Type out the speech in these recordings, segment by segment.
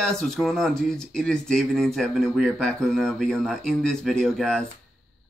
guys, what's going on dudes? It is David and Evan and we are back with another video. Now in this video guys,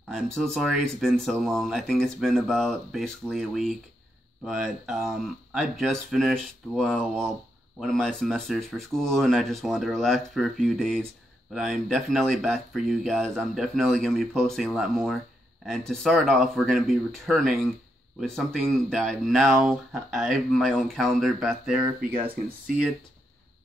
I'm so sorry it's been so long. I think it's been about basically a week. But um, I just finished, well, well, one of my semesters for school and I just wanted to relax for a few days. But I'm definitely back for you guys. I'm definitely going to be posting a lot more. And to start off, we're going to be returning with something that I now, I have my own calendar back there if you guys can see it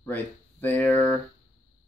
right there.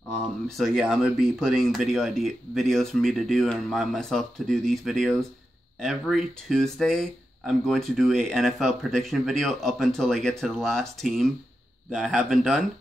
Um, so yeah, I'm gonna be putting video idea videos for me to do and remind myself to do these videos every Tuesday. I'm going to do a NFL prediction video up until I get to the last team that I haven't done,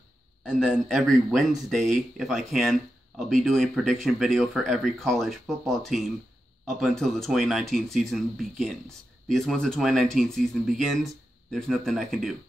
and then every Wednesday, if I can, I'll be doing a prediction video for every college football team up until the 2019 season begins. Because once the 2019 season begins, there's nothing I can do.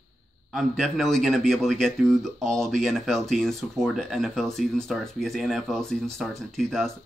I'm definitely going to be able to get through all the NFL teams before the NFL season starts because the NFL season starts in 2000.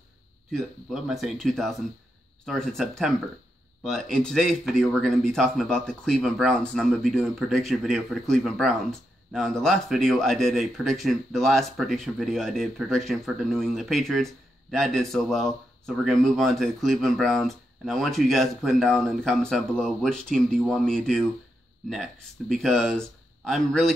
Two, what am I saying? 2000 starts in September. But in today's video, we're going to be talking about the Cleveland Browns, and I'm going to be doing a prediction video for the Cleveland Browns. Now, in the last video, I did a prediction. The last prediction video, I did prediction for the New England Patriots. That did so well. So we're going to move on to the Cleveland Browns, and I want you guys to put down in the comments down below which team do you want me to do next because I'm really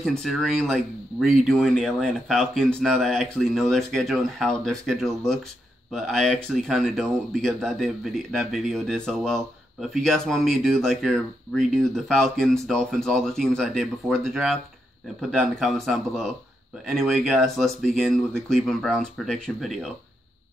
considering like redoing the Atlanta Falcons now that I actually know their schedule and how their schedule looks. But I actually kind of don't because that did video that video did so well. But if you guys want me to do like your redo the Falcons, Dolphins, all the teams I did before the draft, then put that in the comments down below. But anyway, guys, let's begin with the Cleveland Browns prediction video.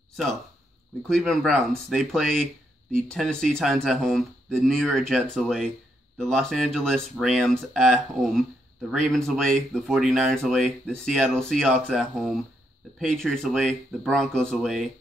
So, the Cleveland Browns they play the Tennessee Titans at home, the New York Jets away, the Los Angeles Rams at home the Ravens away, the 49ers away, the Seattle Seahawks at home, the Patriots away, the Broncos away,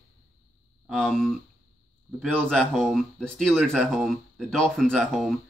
um, the Bills at home, the Steelers at home, the Dolphins at home.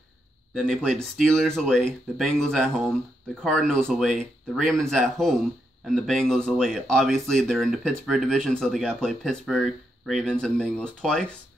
Then they play the Steelers away, the Bengals at home, the Cardinals away, the Ravens at home, and the Bengals away. Obviously, they're in the Pittsburgh division, so they got to play Pittsburgh, Ravens, and Bengals twice.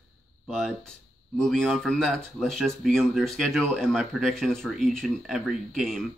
But moving on from that, let's just begin with their schedule and my predictions for each and every game.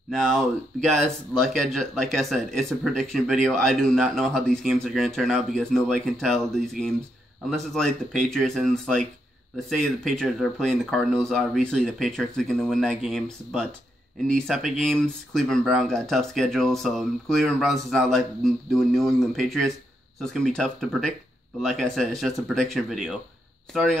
Now, guys, like I just, like I said, it's a prediction video. I do not know how these games are going to turn out because nobody can tell these games unless it's like the Patriots and it's like let's say the Patriots are playing the Cardinals. Obviously, the Patriots are going to win that game, but in these type of games, Cleveland Brown got a tough schedule, so Cleveland Browns is not like doing New England Patriots, so it's going to be tough to predict. But like I said, it's just a prediction video. Starting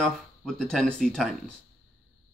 off with the Tennessee Titans.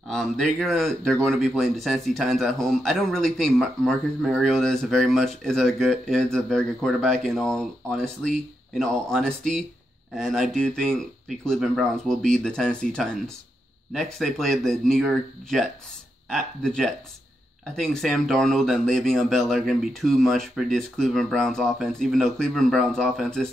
Um, they're gonna they're going to be playing the Tennessee Titans at home. I don't really think Mar- Marcus Mariota is a very much is a good is a very good quarterback in all honestly in all honesty, and I do think the Cleveland Browns will be the Tennessee Titans. Next, they play the New York Jets at the Jets. I think Sam Darnold and Le'Veon Bell are going to be too much for this Cleveland Browns offense. Even though Cleveland Browns offense is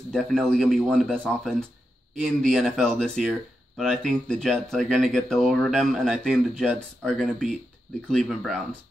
definitely going to be one of the best offense in the NFL this year but I think the Jets are going to get the over them, and I think the Jets are going to beat the Cleveland Browns.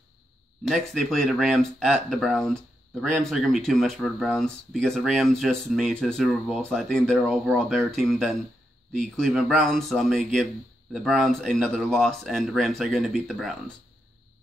Next, they play the Rams at the Browns. The Rams are going to be too much for the Browns because the Rams just made to the Super Bowl, so I think they're overall better team than the Cleveland Browns, so I'm going to give the Browns another loss, and the Rams are going to beat the Browns.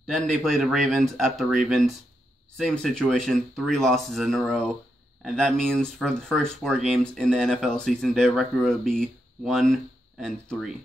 Then they play the Ravens at the Ravens. Same situation, three losses in a row. And that means for the first four games in the NFL season, their record would be 1 and 3.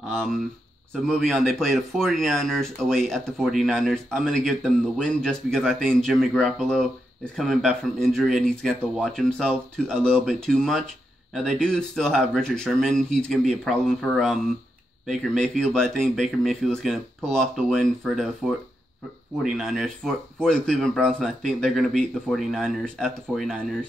Um, so moving on, they play the 49ers away at the 49ers. I'm going to give them the win just because I think Jimmy Garoppolo is coming back from injury and he's going to have to watch himself too, a little bit too much. Now, they do still have Richard Sherman. He's going to be a problem for um, Baker Mayfield, but I think Baker Mayfield is going to pull off the win for the for, for 49ers, for, for the Cleveland Browns, and I think they're going to beat the 49ers at the 49ers.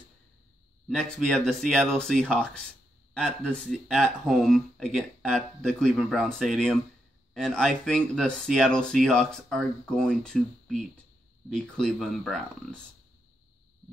Next, we have the Seattle Seahawks at the at home again at the Cleveland Brown Stadium, and I think the Seattle Seahawks are going to beat the Cleveland Browns.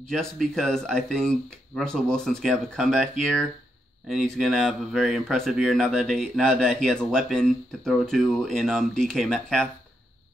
Just because I think Russell Wilson's gonna have a comeback year, and he's gonna have a very impressive year now that they now that he has a weapon to throw to in um DK Metcalf.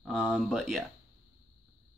Um, but yeah.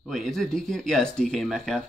Wait, is it DK? Yeah, DK Metcalf.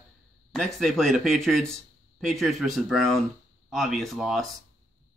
Next, they play the Patriots. Patriots versus Brown. Obvious loss.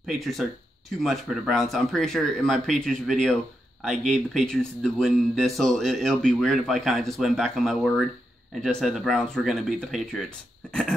Patriots are too much for the Browns. I'm pretty sure in my Patriots video, I gave the Patriots to win this, so it, will be weird if I kind of just went back on my word and just said the Browns were going to beat the Patriots.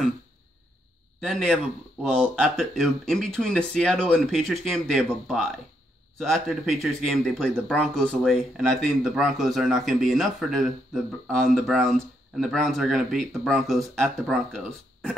Then they have a well after in between the Seattle and the Patriots game they have a bye. So after the Patriots game they played the Broncos away, and I think the Broncos are not going to be enough for the the the Browns, and the Browns are going to beat the Broncos at the Broncos.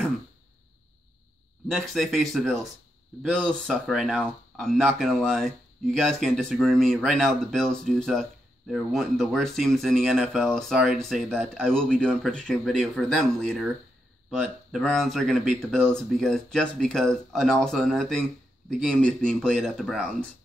Next they face the Bills. The Bills suck right now. I'm not gonna lie. You guys can't disagree with me. Right now the Bills do suck. They're one the worst teams in the NFL. Sorry to say that. I will be doing prediction video for them later. But the Browns are to beat the Bills because just because, and also another thing, the game is being played at the Browns.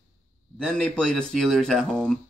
Then they play the Steelers at home.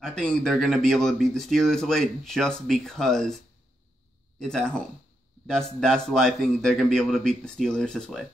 I think they're to be able to beat the Steelers away just because it's at home. That's that's why I think they're to be able to beat the Steelers this way.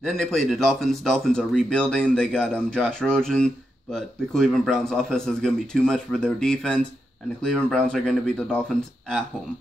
Then they play the Dolphins. Dolphins are rebuilding. They got um Josh Rosen, but the Cleveland Browns offense is going to be too much for their defense, and the Cleveland Browns are going to beat the Dolphins at home,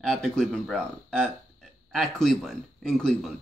at the Cleveland Browns at at Cleveland, in Cleveland.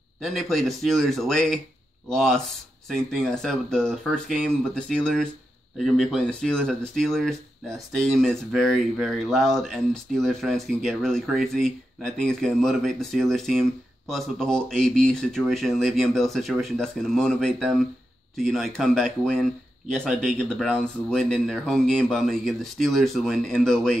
Then they play the Steelers away, loss. Same thing I said with the first game with the Steelers. They're going to be playing the Steelers at the Steelers. That stadium is very, very loud, and Steelers fans can get really crazy. And I think it's going to motivate the Steelers team. Plus, with the whole AB situation, Le'Veon Bell situation, that's going to motivate them to, you know, like come back and win. Yes, I did give the Browns the win in their home game, but I'm going to give the Steelers the win in the away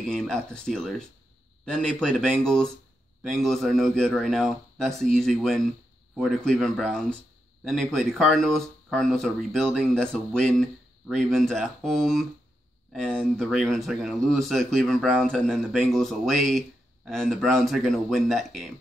game at the Steelers. Then they play the Bengals. Bengals are no good right now. That's the easy win for the Cleveland Browns. Then they play the Cardinals. Cardinals are rebuilding. That's a win. Ravens at home. And the Ravens are going to lose to the Cleveland Browns. And then the Bengals away. And the Browns are going to win that game.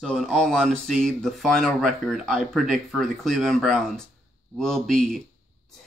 So, in all honesty, the final record I predict for the Cleveland Browns will be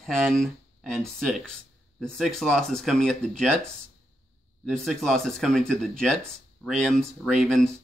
10 and 6. The six losses coming at the Jets. The six loss is coming to the Jets, Rams, Ravens,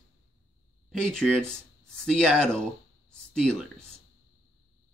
Patriots, Seattle, Steelers.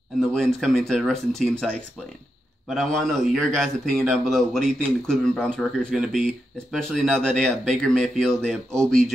And the wins coming to the rest of the teams I explained. But I want to know your guys' opinion down below. What do you think the Cleveland Browns record is going to be? Especially now that they have Baker Mayfield, they have OBJ,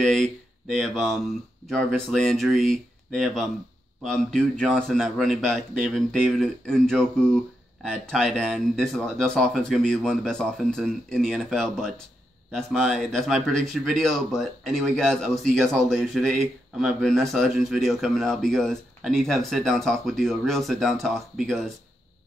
they have um Jarvis Landry, they have um um Duke Johnson at running back, they have David Njoku at tight end. This this offense is to be one of the best offenses in, in the NFL, but that's my that's my prediction video. But anyway, guys, I will see you guys all later today. I'm gonna have Vanessa Hudgens video coming out because I need to have a sit down talk with you, a real sit down talk, because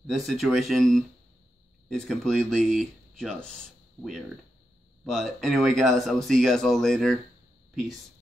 this situation is completely just weird. But anyway, guys, I will see you guys all later. Peace.